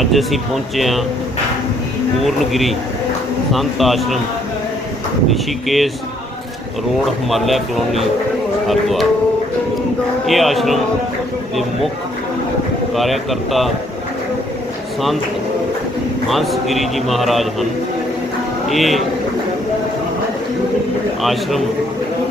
ਅੱਜ ਅਸੀਂ ਪਹੁੰਚੇ ਹਾਂ ਪੂਰਨਗਿਰੀ ਸੰਤ ਆਸ਼ਰਮ ਰਿਸ਼ੀਕੇਸ਼ ਰੋਡ ਹਿਮਾਲਿਆ ਕਲੋਨੀ, ਹਰਿਦੁਆਰ। ਇਹ ਆਸ਼ਰਮ ਦੇ ਮੁੱਖ ਕਾਰਿਆਕਰਤਾ ਸੰਤ ਹੰਸਗਿਰੀ ਜੀ ਮਹਾਰਾਜ ਹਨ। ਇਹ ਆਸ਼ਰਮ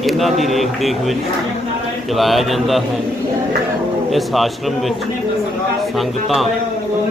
ਇਹਨਾਂ ਦੀ ਰੇਖ ਦੇਖ ਵਿੱਚ ਚਲਾਇਆ ਜਾਂਦਾ ਹੈ। ਇਸ ਆਸ਼ਰਮ ਵਿੱਚ ਸੰਗਤਾਂ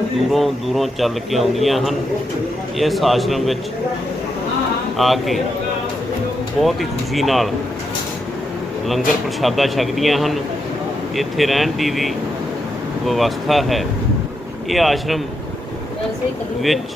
ਦੂਰੋਂ ਦੂਰੋਂ ਚੱਲ ਕੇ ਆਉਂਦੀਆਂ ਹਨ। ਇਸ ਆਸ਼ਰਮ ਵਿੱਚ ਆ ਕੇ ਬਹੁਤ ਹੀ ਖੁਸ਼ੀ ਨਾਲ ਲੰਗਰ ਪ੍ਰਸ਼ਾਦਾ ਛਕਦੀਆਂ ਹਨ। ਇੱਥੇ ਰਹਿਣ ਦੀ ਵੀ ਵਿਵਸਥਾ ਹੈ। ਇਹ ਆਸ਼ਰਮ ਵਿੱਚ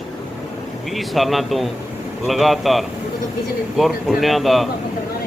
20 ਸਾਲਾਂ ਤੋਂ ਲਗਾਤਾਰ ਗੁਰਪੁੰਨਿਆਂ ਦਾ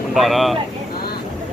ਭੰਡਾਰਾ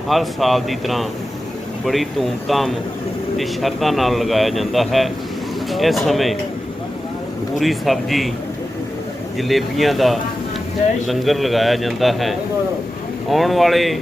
ਹਰ ਸਾਲ ਦੀ ਤਰ੍ਹਾਂ ਬੜੀ ਧੂਮਧਾਮ ਤੇ ਸ਼ਰਧਾ ਨਾਲ ਲਗਾਇਆ ਜਾਂਦਾ ਹੈ। ਇਸ ਸਮੇਂ ਪੂਰੀ ਸਬਜ਼ੀ, ਜਲੇਬੀਆਂ ਦਾ ਲੰਗਰ ਲਗਾਇਆ ਜਾਂਦਾ ਹੈ। ਆਉਣ ਵਾਲੇ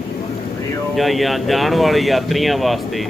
ਜਾਂ ਜਾਣ ਵਾਲੇ ਯਾਤਰੀਆਂ ਵਾਸਤੇ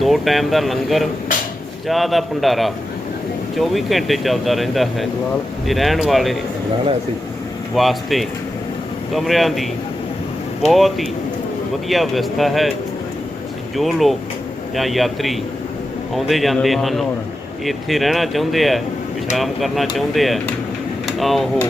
ਦੋ ਟਾਈਮ ਦਾ ਲੰਗਰ, ਚਾਹ ਦਾ ਭੰਡਾਰਾ 24 ਘੰਟੇ ਚੱਲਦਾ ਰਹਿੰਦਾ ਹੈ ਤੇ ਰਹਿਣ ਵਾਲੇ ਵਾਸਤੇ ਕਮਰਿਆਂ ਦੀ ਬਹੁਤ ਹੀ ਵਧੀਆ ਵਿਵਸਥਾ ਹੈ। ਜੋ ਲੋਕ ਜਾਂ ਯਾਤਰੀ ਆਉਂਦੇ ਜਾਂਦੇ ਹਨ ਇੱਥੇ ਰਹਿਣਾ ਚਾਹੁੰਦੇ ਆ ਵਿਸ਼ਰਾਮ ਕਰਨਾ ਚਾਹੁੰਦੇ ਆ ਤਾਂ ਉਹ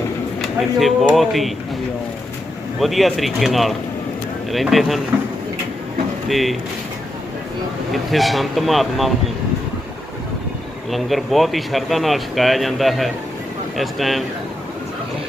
ਇੱਥੇ ਬਹੁਤ ਹੀ ਵਧੀਆ ਤਰੀਕੇ ਨਾਲ ਰਹਿੰਦੇ ਹਨ ਤੇ ਇੱਥੇ ਸੰਤ ਮਹਾਤਮਾ ਨੂੰ ਲੰਗਰ ਬਹੁਤ ਹੀ ਸ਼ਰਧਾ ਨਾਲ ਛਕਾਇਆ ਜਾਂਦਾ ਹੈ। ਇਸ ਟਾਈਮ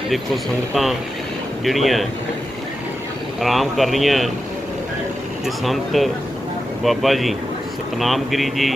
ਦੇਖੋ ਸੰਗਤਾਂ ਜਿਹੜੀਆਂ ਆਰਾਮ ਕਰ ਰਹੀਆਂ ਤੇ ਸੰਤ ਬਾਬਾ ਜੀ ਸਤਨਾਮਗਿਰੀ ਜੀ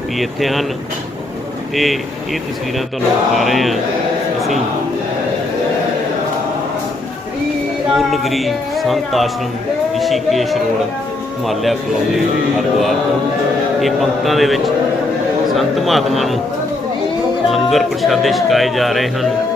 ਵੀ ਇੱਥੇ ਹਨ ਤੇ ਇਹ ਤਸਵੀਰਾਂ ਤੁਹਾਨੂੰ ਦਿਖਾ ਰਹੇ ਹਾਂ। ਅਸੀਂ ਪੂਰਨਗਿਰੀ ਸੰਤ ਆਸ਼ਰਮ ਰਿਸ਼ੀਕੇਸ਼ ਰੋਡ, ਹਿਮਾਲਿਆ ਕਲੋਨੀ, ਹਰਿਦੁਆਰ ਤੋਂ। ਇਹ ਪੰਕਤਾਂ ਦੇ ਵਿੱਚ ਸੰਤ ਮਹਾਤਮਾ ਨੂੰ ਲੰਗਰ ਪ੍ਰਸ਼ਾਦੇ ਛਕਾਏ ਜਾ ਰਹੇ ਹਨ।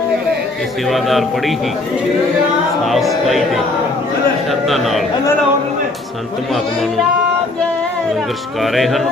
ਤੇ ਸੇਵਾਦਾਰ ਬੜੀ ਹੀ ਸਾਫ਼ ਸਫ਼ਾਈ ਤੇ ਸ਼ਰਧਾ ਨਾਲ ਸੰਤ ਮਹਾਤਮਾ ਨੂੰ ਲੰਗਰ ਛਕਾ ਰਹੇ ਹਨ।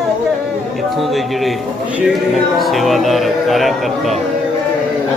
ਇੱਥੋਂ ਦੇ ਜਿਹੜੇ ਮੁੱਖ ਸੇਵਾਦਾਰ, ਕਾਰਿਆਕਰਤਾ,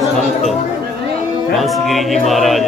ਸੰਤ ਹੰਸਗਿਰੀ ਜੀ ਮਹਾਰਾਜ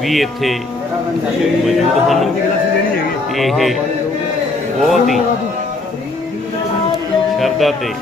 ਵੀ ਇੱਥੇ ਮੌਜੂਦ ਹਨ। ਇਹ ਬਹੁਤ ਹੀ ਸ਼ਰਧਾ ਤੇ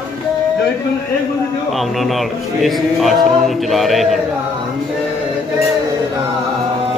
ਭਾਵਨਾ ਨਾਲ ਇਸ ਆਸ਼ਰਮ ਨੂੰ ਚਲਾ ਰਹੇ ਹਨ।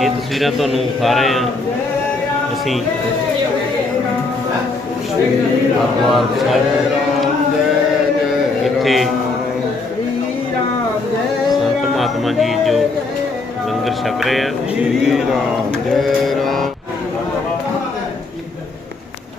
ਇਹ ਤਸਵੀਰਾਂ ਤੁਹਾਨੂੰ ਦਿਖਾ ਰਹੇ ਹਾਂ। ਅਸੀਂ ਇੱਥੇ ਸੰਤ ਮਹਾਤਮਾ ਜੀ ਜੋ ਲੰਗਰ ਛਕ ਰਹੇ ਆ। ਸ਼੍ਰੀ ਰਾਮ ਜੈ ਰਾਮ।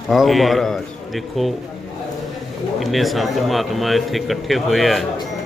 ਆਓ ਮਹਾਰਾਜ। ਦੇਖੋ ਕਿੰਨੇ ਸੰਤ ਮਹਾਤਮਾ ਇੱਥੇ ਇਕੱਠੇ ਹੋਏ ਆ।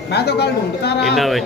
ਮੈਂ ਤਾਂ ਕੱਲ ਢੂੰਡਦਾ ਰਹਾ। ਇਹਨਾਂ ਵਿੱਚ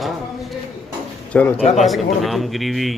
ਚਲੋ ਚਲੋ। ਸਤਨਾਮਗਿਰੀ ਵੀ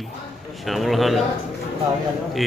ਸ਼ਾਮਲ ਹਨ ਤੇ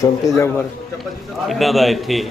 ਚਲਤੇ ਜਾਓ ਮਰ ਇਹਨਾਂ ਦਾ ਇੱਥੇ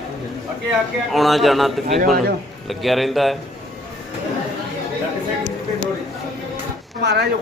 ਆਉਣਾ ਜਾਣਾ ਤਕਰੀਬਨ ਲੱਗਿਆ ਰਹਿੰਦਾ ਹੈ। ਮਹਾਰਾਜ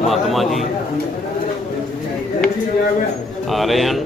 ਮਹਾਤਮਾ ਜੀ ਆ ਰਹੇ ਹਨ।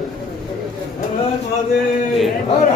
ਹਰ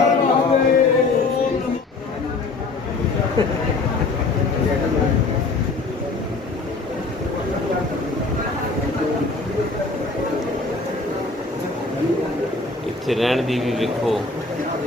ਇੱਥੇ ਰਹਿਣ ਦੀ ਵੀ ਵੇਖੋ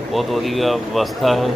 ਬਹੁਤ ਵਧੀਆ ਵਿਵਸਥਾ ਹੈ।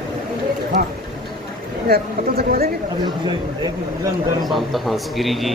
ਸੰਤ ਹੰਸਗਿਰੀ ਜੀ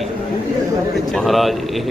ਮਹਾਰਾਜ ਇਹ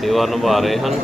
ਸੇਵਾ ਨਿਭਾ ਰਹੇ ਹਨ।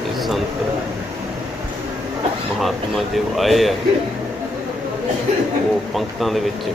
ਇਹ ਸੰਤ ਮਹਾਤਮਾ ਜੀ ਆਏ ਆ ਉਹ ਪੰਕਤਾਂ ਦੇ ਵਿੱਚ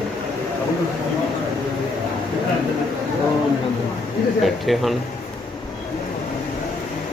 ਬੈਠੇ ਹਨ।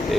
ਤੇ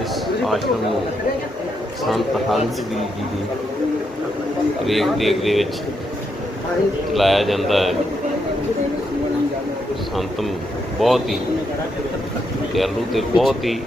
ਇਸ ਆਸ਼ਰਮ ਨੂੰ ਸੰਤ ਹੰਸਗਿਰੀ ਜੀ ਦੀ ਰੇਖ ਦੇਖ ਦੇ ਵਿੱਚ ਚਲਾਇਆ ਜਾਂਦਾ ਹੈ। ਸੰਤਮ ਬਹੁਤ ਹੀ ਦਿਆਲੂ ਤੇ ਬਹੁਤ ਹੀ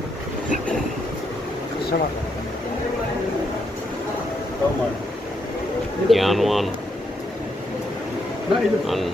ਗਿਆਨਵਾਨ ਹਨ।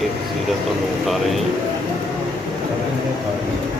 ਇੱਕ ਸੀਰਤ ਤੋਂ ਨੋਟ ਆ ਰਹੇ ਹਨ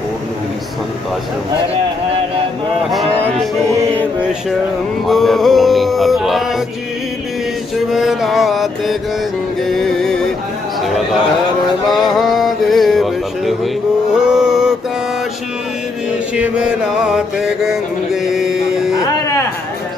ਪੂਰਨ ਸੰਤ ਆਸ਼ਰਮ ਮਹਾਦੇਵ ਸ਼ੰਭੋ ਮਾਲਿਆ ਜੀ ਵਿਸ਼ਵਨਾਥ ਗੰਗੇ ਸੇਵਾਦਾਰ ਮਹਾਦੇਵ ਸੇਵਾ ਸ਼ੰਭੋ ਕਾਸ਼ੀ ਵਿਸ਼ਵਨਾਥ ਗੰਗੇ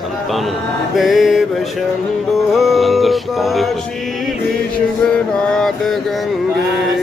ਸੰਤਾਂ ਨੂੰ ਦੇਵ ਸ਼ੰਭੋ ਲੰਗਰ ਛਕਾਉਂਦੇ ਹੋਏ। ਕਾਸ਼ੀ ਵਿਸ਼ਵਨਾਥ ਗੰਗੇ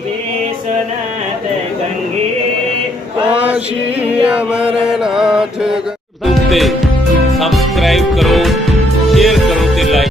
ਵਿਸ਼ਵਨਾਥ ਗੰਗੇ ਕਾਸ਼ੀ ਅਮਰਨਾਥ ਗੰਗੇ ਉੱਤੇ ਸਬਸਕ੍ਰਾਈਬ ਕਰੋ